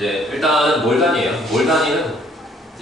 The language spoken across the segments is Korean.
이제 일단은 몰단이에요 몰단이는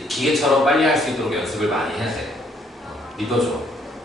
기계처럼 빨리 할 수 있도록 연습을 많이 해야 돼 어, 믿어줘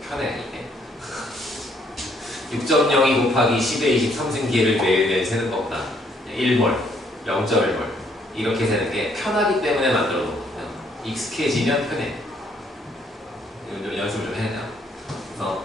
편해 이게 6.02 곱하기 10의 23승기를 매일매일 세는 것보다 1몰, 0.1몰 이렇게 세는 게 편하기 때문에 만들어 놓은 거거든요. 익숙해지면 편해. 좀 연습을 좀 해야 돼요. 그래서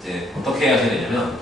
이제 어떻게 해야 되냐면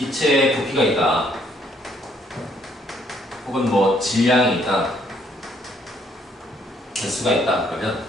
기체에 부피가 있다. 혹은 뭐 질량이 있다. 개수가 있다 그러면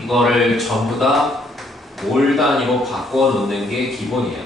이거를 전부 다 몰 단위로 바꿔 놓는 게 기본이에요.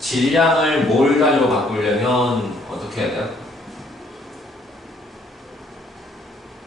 질량을 몰 단위로 바꾸려면 어떻게 해야 돼요?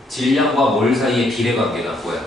질량과 몰 사이의 비례 관계가 뭐야?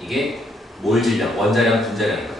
이게 몰 질량, 원자량, 분자량이거든.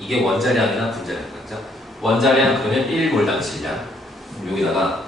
이게 원자량이나 분자량이죠. 원자량 그러면 1몰당 질량. 여기다가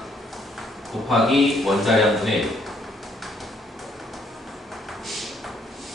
곱하기 원자량 분의 1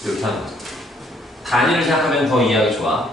이렇게 하는 거죠. 단위를 생각하면 더 이해하기 좋아.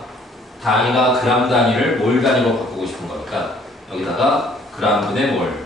단위가 그람 단위를 몰 단위로 바꾸고 싶은 거니까 여기다가 그람 분의 몰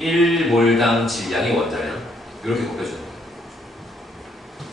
1몰당 질량의 원자량 이렇게 곱해주는 거예요.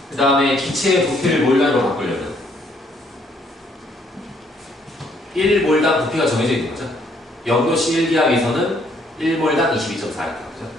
그 다음에 기체의 부피를 몰 단위로 바꾸려면 1몰당 부피가 정해져 있는 거죠. 0도씨 1기압에서는 1몰당 22.4리터. 그죠?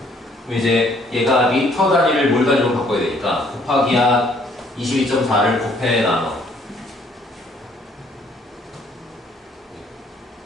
그럼 이제 얘가 리터 단위를 몰 단위로 바꿔야 되니까 곱하기야 22.4를 곱해 나눠.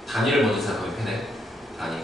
단위를 먼저 생각하면 편해. 단위.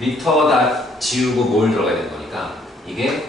리터 다 지우고 몰 들어가야 되는 거니까 이게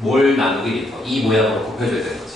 몰 나누기 리터. 이 모양으로 곱해줘야 되는 거지.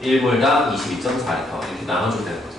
그래서 1몰당 22.4리터 이렇게 나눠주면 되는 거죠.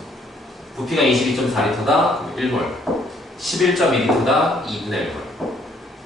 부피가 22.4리터다. 그럼 1몰. 11.2리터다. 2분의 1몰.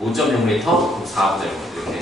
5.6리터. 그럼 4분의 1몰. 이렇게.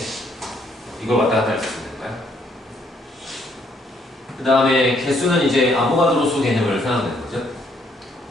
이걸 왔다 갔다 할 수 있는 거야. 그 다음에 개수는 이제 아보가드로수 개념을 생각하는 거죠.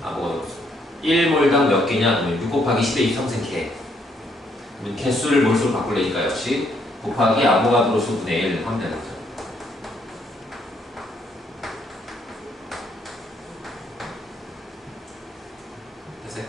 아보가드로수. 1몰당 몇 개냐? 그러면 6 곱하기 10의 23승 개. 개수를 몰수로 바꾸려니까 역시 곱하기 아보가드로수 분의 1 하면 되는 거죠. 됐어요?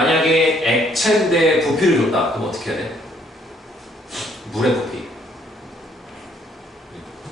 만약에 액체인데 부피를 줬다. 그럼 어떻게 해야 돼? 물의 부피.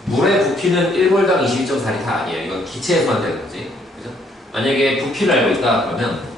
물의 부피는 1몰당 22.4리터 아니에요. 이건 기체에서만 되는 거지. 그죠? 만약에 부피를 알고 있다 그러면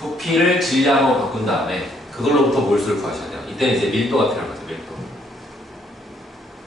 부피를 질량으로 바꾼 다음에 그걸로부터 몰수를 구하셔야 돼요. 이때는 이제 밀도가 필요한 거죠. 밀도.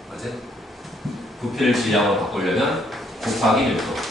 맞지? 부피를 질량으로 바꾸려면 곱하기 밀도.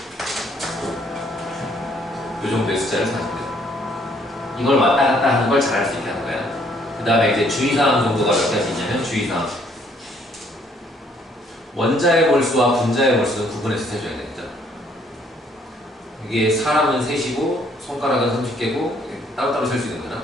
이 정도의 숫자를 돼요. 이걸 왔다 갔다 하는 걸 잘할 수 있게 하는 거야. 그 다음에 이제 주의사항 정도가 몇 가지 있냐면 주의사항. 원자의 몰수와 분자의 몰수는 구분해서 세줘야 되겠죠. 이게 사람은 셋이고 손가락은 30개고 따로따로 셀 수 있는 거나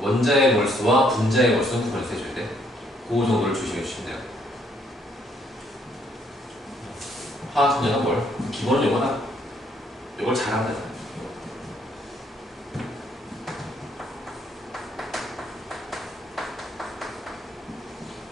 원자의 몰수와 분자의 몰수는 구분해서 세줘야 돼. 그 정도를 조심해 주시면 돼요. 화학 분야가 뭘? 기본은 요거다. 잘하면 되잖아.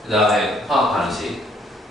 그 다음에 화학 반응식.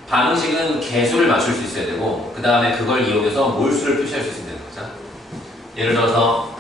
반응식은 개수를 맞출 수 있어야 되고, 그 다음에 그걸 이용해서 몰수를 표시할 수 있으면 되는 거죠. 예를 들어서,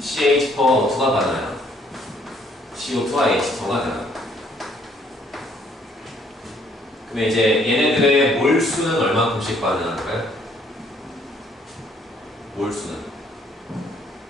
CH4O2가 받아요. CO2와 H4가 나요. 그러면 이제 얘네들의 몰수는 얼마큼씩 반응하는가요? 몰수는.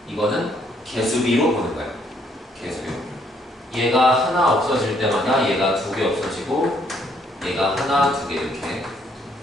이거는 개수비로 보는 거예요. 개수비로. 얘가 하나 없어질 때마다 얘가 두 개 없어지고 얘가 하나, 두 개 이렇게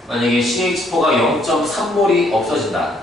만약에 CH4가 0.3몰이 없어진다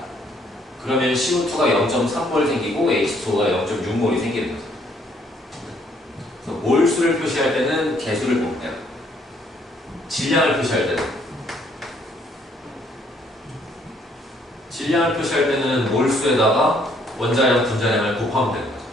그러면 CO2가 0.3몰 생기고 H2가 0.6몰이 생기는 거죠 그래서 몰수를 표시할 때는 개수를 돼요 질량을 표시할 때는 질량을 표시할 때는 몰수에다가 원자량, 분자량을 곱하면 되는 거죠.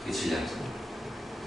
그게 질량이죠.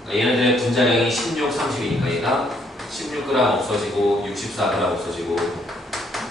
그러니까 얘네들의 분자량이 16, 30이니까 얘가 16g 없어지고 64g 없어지고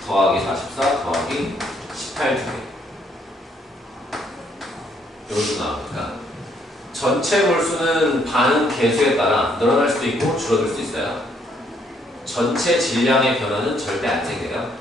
더하기 44 더하기 18두 개. 이것도 나오니까 전체 몰수는 반응 개수에 따라 늘어날 수도 있고 줄어들 수도 있어요. 전체 질량의 변화는 절대 안 생겨요.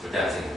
절대 안 생긴다,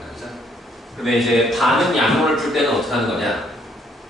그러면 이제 반응 양론을 풀 때는 어떻게 하는 거냐?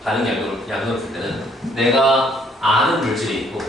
반응 양론을, 양론을 풀 때는 내가 아는 물질이 있고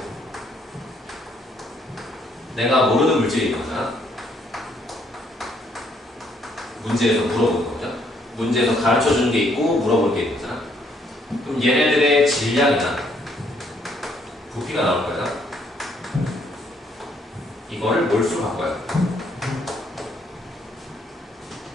내가 모르는 물질이 거잖아. 문제에서 물어보는 거죠. 문제에서 가르쳐 주는 게 있고 물어보는 게 있는 거잖아. 그럼 얘네들의 질량이나 부피가 나올 거야. 이거를 몰수로 바꿔요.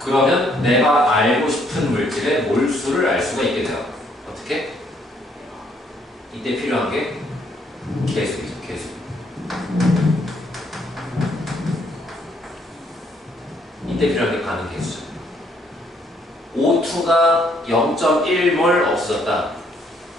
그러면 내가 알고 싶은 물질의 몰수를 알 수가 있게 돼요. 어떻게? 이때 필요한 게 계수이죠, 계수. 이때 필요한 게 반응 계수죠. O2가 0.1몰 없어졌다.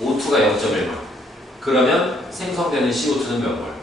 O2가 0.1몰. 그러면 생성되는 CO2는 몇 몰?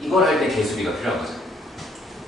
이걸 할 때 계수비가 필요한 거죠.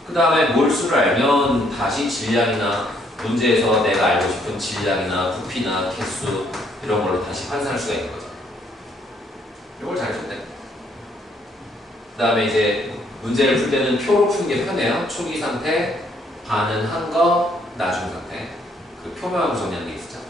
그 다음에 몰수를 알면 다시 질량이나 문제에서 내가 알고 싶은 질량이나 부피나 개수 이런 걸로 다시 환산할 수가 있는 거죠. 이걸 잘해줬네. 그 다음에 이제 문제를 풀 때는 표로 푸는 게 편해요. 초기 상태, 반응한 거, 나중 상태. 그 표명하고 정리하는 게 있었죠.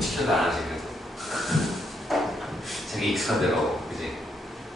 시켜도 안 하지, 그래도. 자기 익숙한 대로, 그지?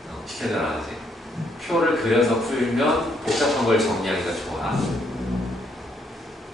어, 시켜도 안 하지. 표를 그려서 풀면 복잡한 걸 정리하기가 좋아.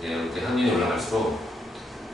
예, 이제 학년이 올라갈수록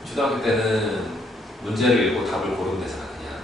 초등학교 때는 문제를 읽고 답을 고르면 되잖아, 그냥.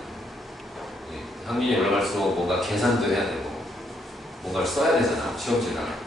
예, 학년이 올라갈수록 뭔가 계산도 해야 되고, 뭔가를 써야 되잖아, 시험지랑.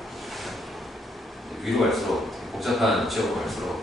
위로 갈수록 복잡한 시험을 갈수록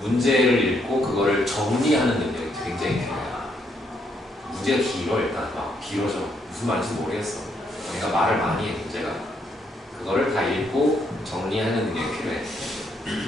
문제를 읽고 그거를 정리하는 능력이 굉장히 필요해요. 문제가 길어 일단 막 길어져 무슨 말인지 모르겠어. 내가 말을 많이 해 문제가 그거를 다 읽고 정리하는 능력이 필요해.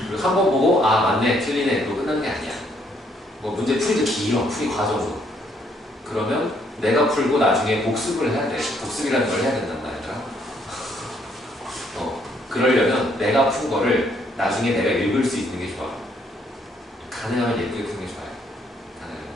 그리고 한 번 보고 아 맞네 틀리네 또 끝나는 게 아니야. 뭐 문제 풀이도 길어 풀이 과정도. 그러면 내가 풀고 나중에 복습을 해야 돼. 복습이라는 걸 해야 된단 말이야. 어 그러려면 내가 푼 거를 나중에 내가 읽을 수 있는 게 좋아. 가능하면 예쁘게 푸는 게 좋아요. 가능하면.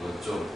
뭐좀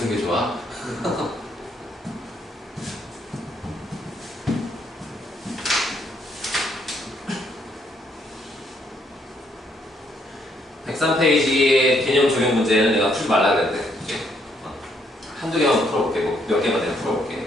푸는 게 좋아? (103페이지의) 개념 적용 문제는 내가 풀지 말라 그랬는데 한두 개만 풀어볼게 뭐, 몇 개만 내가 풀어볼게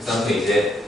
(103페이지에)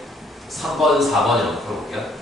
3번, 4번 이런 거 풀어볼게요.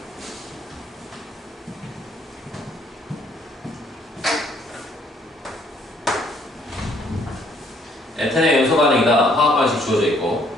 연소 반응이다. 화학 반식 주어져 있고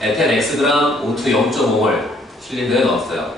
에텐 Xg O2 0.5를 실린더에 넣었어요.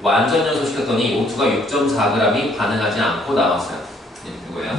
완전 연소시켰더니 O2가 6.4g이 반응하지 않고 남았어요. 네, 이거예요.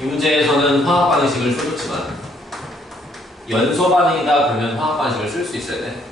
이 문제에서는 화학 반응식을 써줬지만 연소 반응이다 그러면 화학 반응식을 쓸 수 있어야 돼.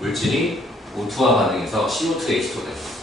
물질이 O2와 반응해서 CO2H2가 돼요.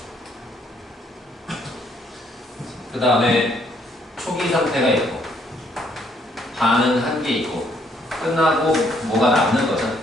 그 다음에 초기 상태가 있고 반응 한개 있고 끝나고 뭐가 남는 거죠.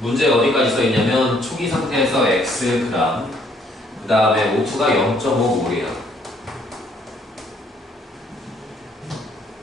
문제 어디까지 써 있냐면 초기 상태에서 x 그램 그 다음에 O2가 0.5몰이에요.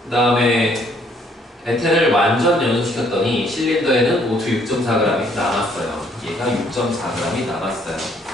그 다음에 에텐을 완전 연소시켰더니 실린더에는 O2 6.4g이 남았어요. 얘가 6.4g이 남았어요.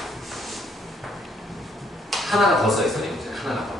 하나가 더 써있어요. 이 문제 하나가 더.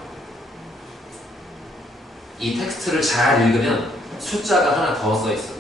이 텍스트를 잘 읽으면 숫자가 하나 더 써있어.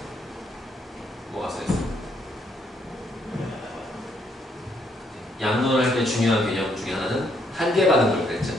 뭐가 써있어? 양론을 할때 중요한 개념 중에 하나는 한계 반응물 그랬죠.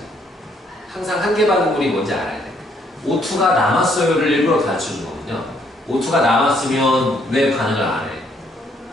항상 한계 반응물이 뭔지 알아야 돼. O2가 남았어요를 일부러 가르쳐 주는 거거든요. O2가 남았으면 왜 반응을 안 해?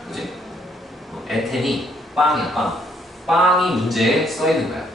그지? 에텐이 빵이야 빵. 빵이 문제에 써 있는 거야.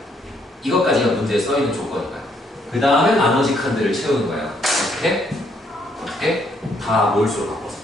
이것까지가 문제에 써 있는 조건인가요? 그 다음에 나머지 칸들을 채우는 거예요. 어떻게? 어떻게? 다 몰수로 바꿔서.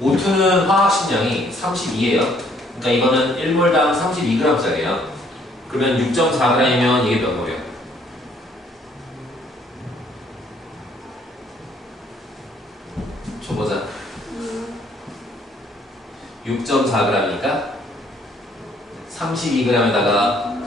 O2는 화학 식량이 32예요. 그러니까 이거는 1몰당 32g짜리예요. 그러면 6.4g이면 이게 몇 몰이야? 줘보자. 6.4g이니까 32g에다가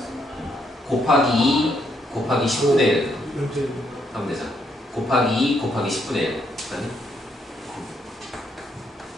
곱하기 2 곱하기 10분의 1 현재 하면 되잖아. 곱하기 2 곱하기 10분의 1 아니?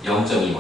0.2몰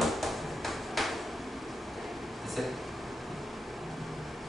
됐어요?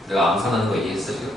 내가 암산하는 거 이해했어 지금?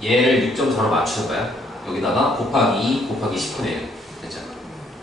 얘를 6.4로 맞추는 거야 여기다가 곱하기 2 곱하기 10분의 1 됐잖아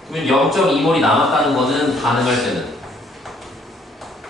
그러면 0.2몰이 남았다는 거는 반응할 때는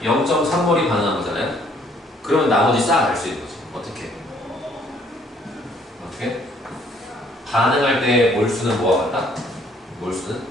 0.3몰이 반응한 거잖아요 그러면 나머지 쌓아갈 수 있는 거지 어떻게? 어떻게? 반응할 때 몰수는 뭐와 같다? 몰수는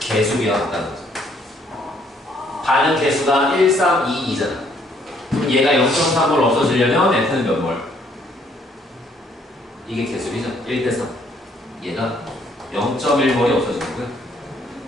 개수비와 같다는 거죠. 반응 개수가 1, 3, 2, 2잖아. 그럼 얘가 0.3몰 없어지려면 F는 몇 몰? 이게 개수비죠. 1대 3. 얘가 0.1몰이 없어지는 거고요.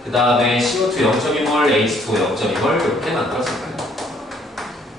그 다음에 CO2 0.2몰, H2 0.2몰 이렇게 만들었을 거예요.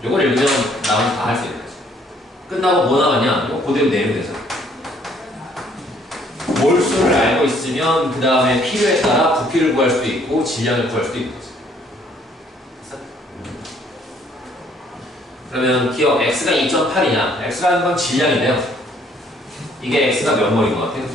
요걸 읽으면 나머지 다 할 수 있는 거죠. 끝나고 뭐 남았냐? 이거 그대로 내면 되잖아. 몰수를 알고 있으면 그 다음에 필요에 따라 부피를 구할 수도 있고 질량을 구할 수도 있는 거죠. 그러면 기억 x가 2.8이냐? x라는 건 질량인데요. 이게 x가 몇 몰인 것 같아요?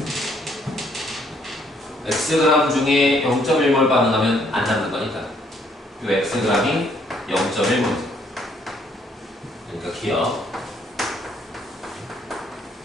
xg 중에 0.1몰 반응하면 안 남는 거니까 이 xg이 0.1몰이죠. 그러니까 기억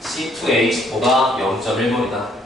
C2H4가 0.1몰이다.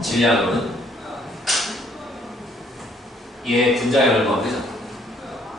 어, 질량으로는 얘 분자량을 넣으면 되죠.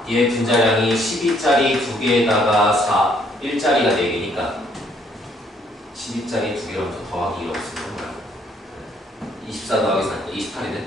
얘 분자량이 12짜리 두 개에다가 4, 1짜리가 4개니까 12짜리 두 개로 더 더하기 1 없으면 뭐야? 24 더하기 4, 28이네.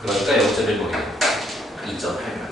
그러니까 0.1몰이야. 2.8g.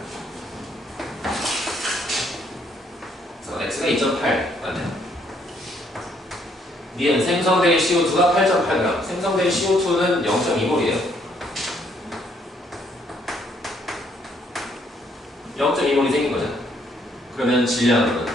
그래서 x가 2.8 맞네요. 니은 생성된 CO2가 8.8g, 생성된 CO2는 0.2몰이에요. 0.2몰이 생긴 거죠. 그러면 질량으로는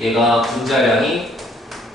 얘가 분자량이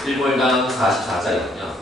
1몰당 44짜리거든요.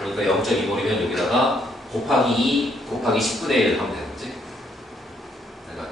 그러니까 0.2몰이면 여기다가 곱하기 2 곱하기 10분의 1 하면 되는 거지. 내가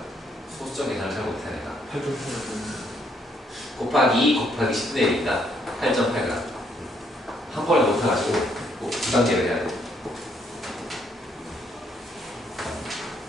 소수점 계산을 잘 못해 내가. 8.8 곱하기 2 곱하기 10분의 1이니까 8.8g. 한 번에 못해가지고 단계를 해야 돼.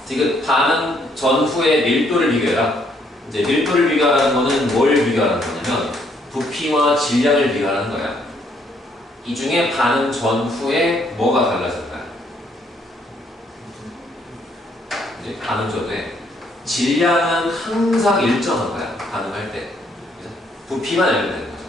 지금 반응 전후의 밀도를 비교해라. 이제 밀도를 비교하는 거는 뭘 비교하는 거냐면 부피와 질량을 비교하는 거야. 이 중에 반응 전후에 뭐가 달라졌나요? 이제 반응 전후에 질량은 항상 일정한 거야. 반응할 때. 부피만 알면 되는 거죠.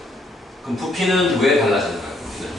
그럼 부피는 왜 달라지는 거야? 부피는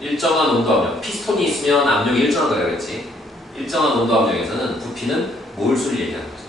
일정한 온도 압력. 피스톤이 있으면 압력이 일정한 거라 그랬지. 일정한 온도 압력에서는 부피는 몰수를 얘기하는 거죠.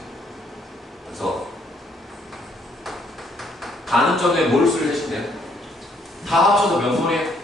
그래서 전후에 몰수를 해준대요. 다 합쳐서 몇 몰이에요?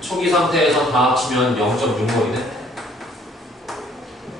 초기 상태에서 다 합치면 0.6몰이네.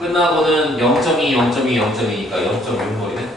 끝나고는 0.2, 0.2, 0.2니까 0.6몰이네.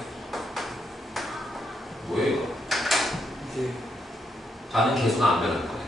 뭐예요 이거? 반응 개수가 안 변하는 거네.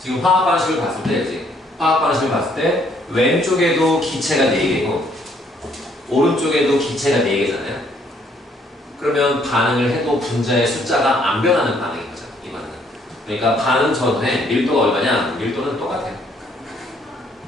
지금 화학 반식을 봤을 때, 이제 화학 반식을 봤을 때 왼쪽에도 기체가 4개고 오른쪽에도 기체가 4개잖아요. 그러면 반응을 해도 분자의 숫자가 안 변하는 반응인 거죠. 이 반응은. 그러니까 반응 전후에 밀도가 얼마냐? 밀도는 똑같아요.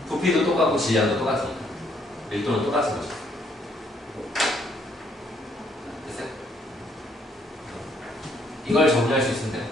부피도 똑같고 질량도 똑같으니까. 밀도는 똑같은 거죠. 됐어요? 이걸 정리할 수 있으면 돼요.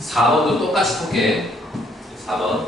4번도 똑같이 통계 4번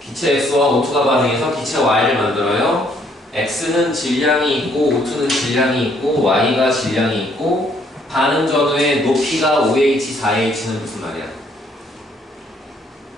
기체 S와 O2가 반응해서 기체 Y를 만들어요 x는 질량이 있고 O2는 질량이 있고 y가 질량이 있고 반응 전후의 높이가 5h, 4h는 무슨 말이야?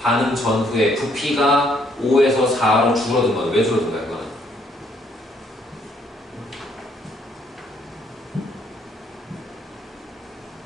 반응 전후에 부피가 5에서 4로 줄어든 건왜 줄어든 거야, 이거는?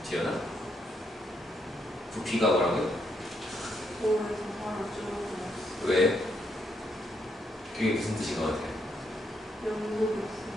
지연아? 부피가 뭐라고요? 오에서 바로 줄어들었어. 왜? 그게 무슨 뜻인 것 같아? 연속이었어.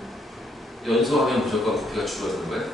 연소하면 무조건 부피가 줄어드는 거예요?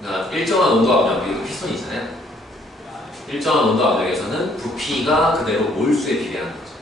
그러니까 일정한 온도 압력, 여기 피선이 있잖아요. 일정한 온도 압력에서는 부피가 그대로 몰수에 비례하는 거죠.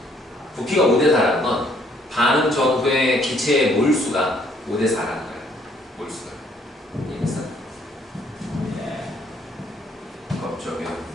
부피가 5대 4라는 건 반응 전후의 기체의 몰수가 5대 4라는 거예요. 몰수가. 이해했어? 겁적이요.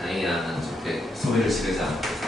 다행히 나는 저렇게 소리를 지르지 않고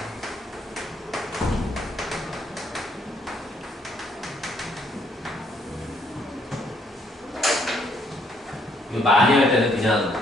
이거 많이 할 때는 그냥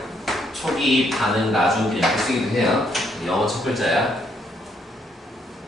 초기 반응 나중 그냥 이렇게 쓰기도 해요. 영어 첫 글자야.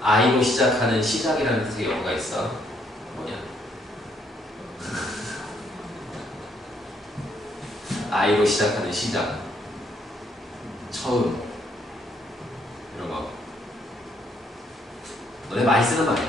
I로 시작하는 시작이라는 뜻의 영어가 있어. 뭐냐? I로 시작하는 시작. 처음. 이런 거. 너네 많이 쓰는 말이야.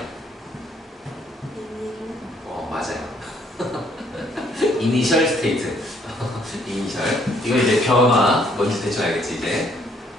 어 맞아요. 이니셜 스테이트 이니셜 이거 이제 변화 뭔지 대충 알겠지 이제?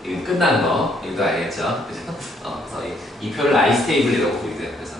이거 끝난 거. 이거 알겠죠? 그죠? 어 그래서 이, 이 표를 아이스 테이블이라고 부르기도 해요 그래서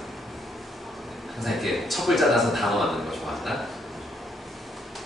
항상 이렇게 첫 글자 따서 단어 만드는 거 좋아한다.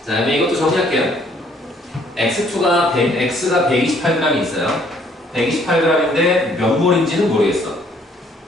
자 그러면 이것도 정리할게요. X2가 100, x가 128g이 있어요. 128g인데 몇 몰인지는 모르겠어.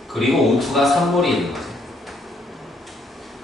그리고 O2가 3몰이 있는 거지.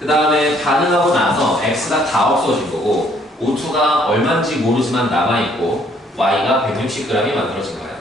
그 다음에 반응하고 나서 X가 다 없어진 거고 O2가 얼마인지 모르지만 남아있고 Y가 160g이 만들어진 거야.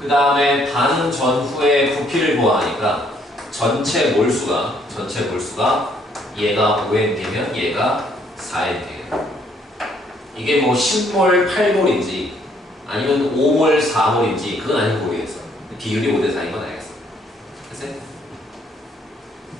그 다음에 반응 전후의 부피를 보아하니까 전체 몰수가 전체 몰수가 얘가 5mg면 얘가 4mg예요. 이게 뭐 10몰, 8몰인지 아니면 5몰, 4몰인지 그건 아직 모르겠어. 비율이 5대 4인 건 알겠어. 됐어요?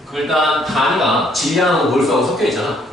그럼 일단 단위가 질량하고 몰수하고 섞여 있잖아.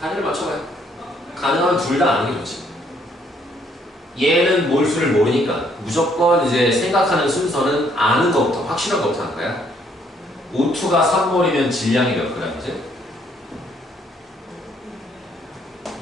단위를 맞춰봐요. 가능하면 둘 다 아는 게 좋지. 얘는 몰수를 모르니까 무조건 이제 생각하는 순서는 아는 것부터 확실한 것부터 하는 거야. O2가 3몰이면 질량이 몇 g이지?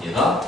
얘가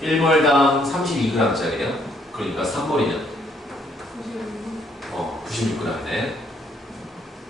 1몰당 32g짜리예요. 그러니까 3몰이면 어, 96g이네.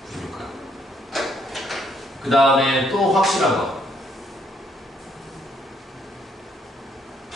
96g. 그 다음에 또 확실한 거.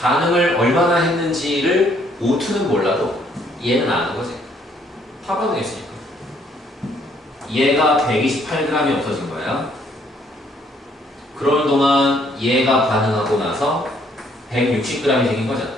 반응을 얼마나 했는지를 O2는 몰라도 얘는 아는 거지. 타반응했으니까. 얘가 128g이 없어진 거야. 그러는 동안 얘가 반응하고 나서 160g이 생긴 거잖아.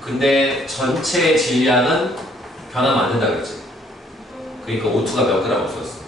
근데 전체 질량은 변하면 안 된다 그랬지. 그러니까 O2가 몇 그램 없어졌어?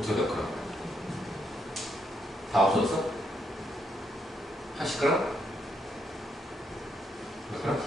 O2가 몇 그램? 다 없어졌어? 80g? 몇 그램?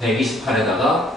128에다가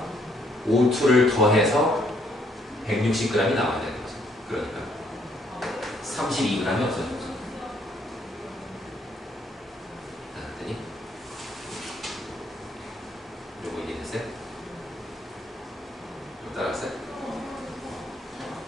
O2를 더해서 160g이 나와야 되는 거죠. 그러니까 32g이 없어진 거죠. 알았더니 요거 이해됐어요? 따라갔어요?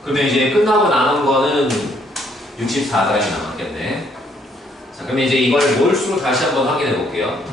그러면 이제 끝나고 남은 거는 64g이 남았겠네. 자, 그러면 이제 이걸 몰수로 다시 한번 확인해 볼게요.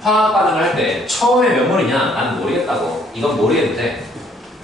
화학 반응을 할 때 처음에 몇 몰이냐? 나는 모르겠다고. 이건 모르겠는데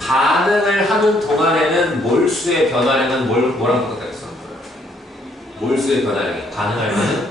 반응을 하는 동안에는 몰수의 변화량은 뭘, 뭐랑 똑같다 했어? 몰수의 변화량이 반응하려면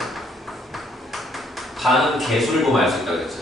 반응 개수를 보면 알 수 있다고 했죠.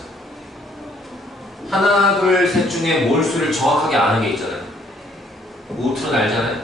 하나, 둘, 셋 중에 몰수를 정확하게 아는 게 있잖아요. 5투는 알잖아요.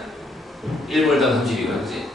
1몰당 32g, 그지?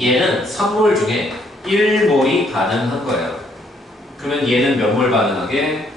얘는 3몰 중에 1몰이 반응한 거예요. 그러면 얘는 몇 몰 반응하게?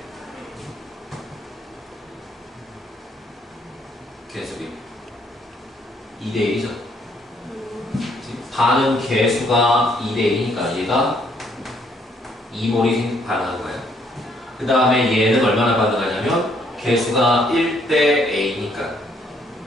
개수비 2대 1이죠. 반응 개수가 2대 1이니까 얘가 2몰이 반응한 거예요. 그 다음에 얘는 얼마나 반응하냐면 개수가 1대 A니까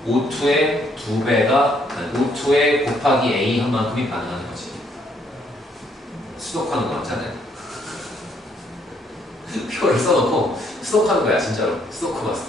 O2의 2배가 O2의 곱하기 A 한 만큼이 반응하는 거지. 수독하는 거 맞잖아요. 표를 써놓고 수독하는 거야 진짜로. 수독하고 왔어.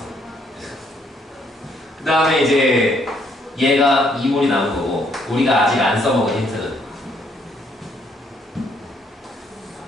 그 다음에 이제 얘가 2몰이 나온 거고 우리가 아직 안 써먹은 힌트는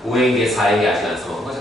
5에게 4에게 아직 안 써먹은 거죠.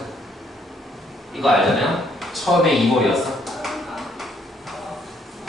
이거 알잖아요? 처음에 2몰이었어.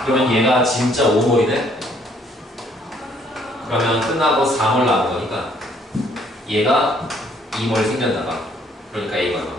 그러면 얘가 진짜 5몰이네? 그러면 끝나고 4몰 나온 거니까 얘가 2몰 생겼나 봐. 그러니까 A가 얼마?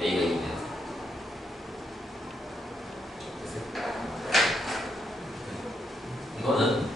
A가 2네. 이거는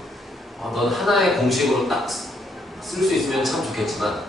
어, 넌 하나의 공식으로 딱 쓸 수 있으면 참 좋겠지만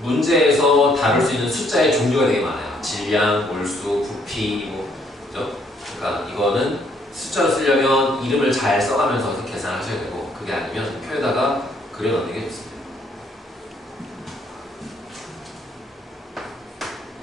문제에서 다룰 수 있는 숫자의 종류가 되게 많아요. 질량, 몰수, 부피, 뭐, 그죠? 그러니까 이거는 숫자를 쓰려면 이름을 잘 써가면서 계산하셔야 되고 그게 아니면 표에다가 그려놓는 게 좋습니다.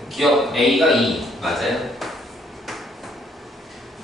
기억 A가 2 맞아요?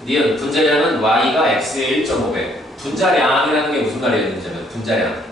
니은 분자량은 Y가 X의 1.5배 분자량이라는 게 무슨 말이었냐면? 분자량.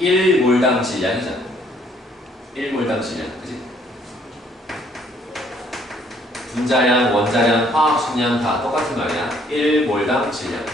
1몰당 질량이잖아 1몰당 질량 그지? 분자량, 원자량, 화학식량 다 똑같은 말이야. 1몰당 질량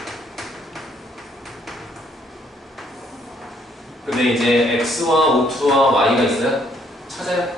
근데 이제 X와 O2와 Y가 있어요? 찾아요.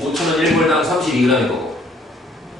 5초는 1몰당 32g일 거고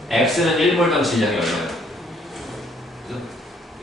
X는 1몰당 질량이 얼마예요?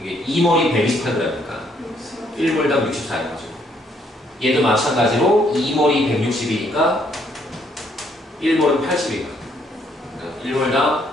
이게 2몰이 128g이니까 1몰당 64인 거죠. 얘도 마찬가지로 2몰이 160이니까 1몰은 80이니까. 1몰당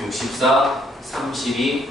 64, 32,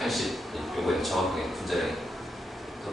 80 요거예요 정확하게 분자량이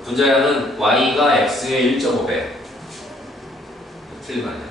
분자량은 Y가 X의 1.5배 틀린 말이야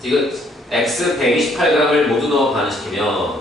지금 x 128g을 모두 넣어 반응시키면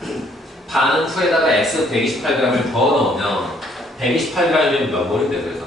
반응 후에다가 x 128g을 더 넣으면 128g이면 몇 몰인데 그래서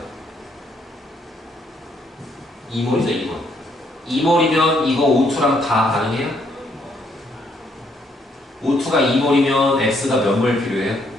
2몰이죠 2몰 2몰이면 이거 O2랑 다 반응해요? O2가 2몰이면 x가 몇 몰 필요해요?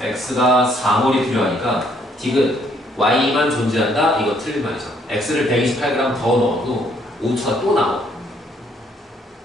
X가 4몰이 필요하니까 디귿 y만 존재한다? 이거 틀린 말이죠. x를 128g 더 넣어도 5초가 또 나와.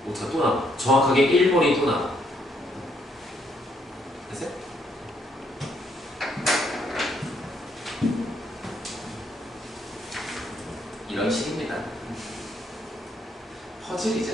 5초가 또 나와. 정확하게 1몰이 또 나와. 이런 식입니다. 퍼즐이죠.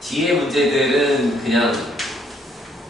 뒤에 문제들은 그냥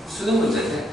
수능 문제인데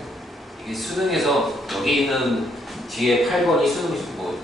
이게 수능에서 여기 있는 뒤에 8번이 수능 뭐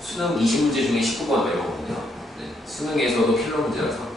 수능 20문제 중에 19번 이런 거거든요. 네, 수능에서도 필러 문제라서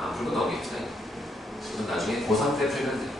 안 풀고 나오겠죠. 이건 나중에 고3 때 풀면 돼요.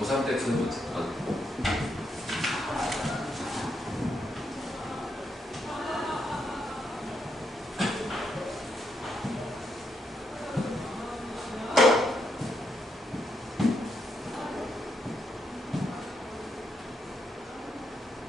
고3 때 푸는 문제. 어.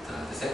자, 됐어요?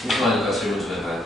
심심하니까 질문 좀 해봐요.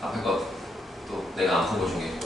앞에 거또 내가 안 푼 거 중에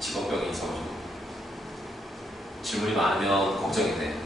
직업병이 있어가지고 질문이 많으면 걱정이 돼.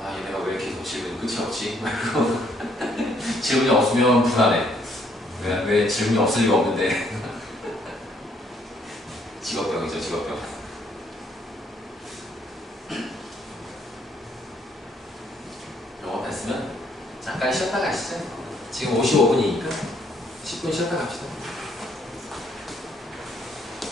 아 얘네가 왜 계속 질문이 끝이 없지? 질문이 없으면 불안해. 왜, 왜 질문이 없을 리가 없는데